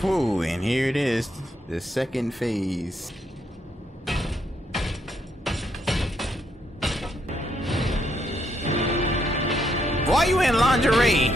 Whew, and here it is, the second phase. Why you in lingerie?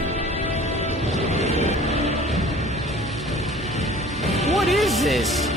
What is this?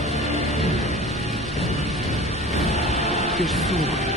Your sword,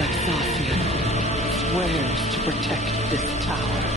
Laxasia, swears to protect this tower.